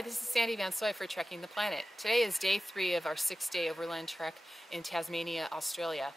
this is Sandy Van Soye for Trekking the Planet. Today is day three of our six-day overland trek in Tasmania, Australia.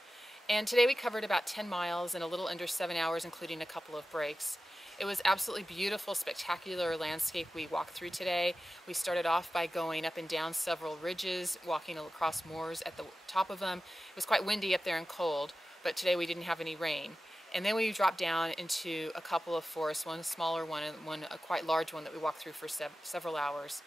And today we covered about 10 miles in a little under seven hours, including a couple of breaks. It was absolutely beautiful, spectacular landscape we walked through today. We started off by going up and down several ridges, walking across moors at the top of them. It was quite windy up there and cold, but today we didn't have any rain. And then we dropped down into a couple of forests, one smaller one and one a quite large one that we walked through for sev several hours.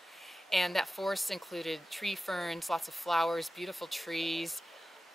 And that forest included tree ferns, lots of flowers, beautiful trees,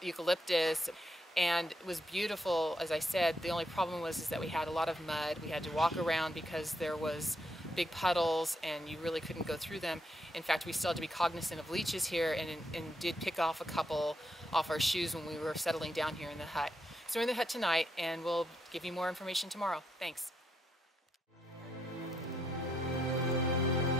eucalyptus, and it was beautiful, as I said. The only problem was is that we had a lot of mud. We had to walk around because there was big puddles and you really couldn't go through them. In fact, we still had to be cognizant of leeches here and, and did pick off a couple off our shoes when we were settling down here in the hut. So we're in the hut tonight and we'll give you more information tomorrow. Thanks.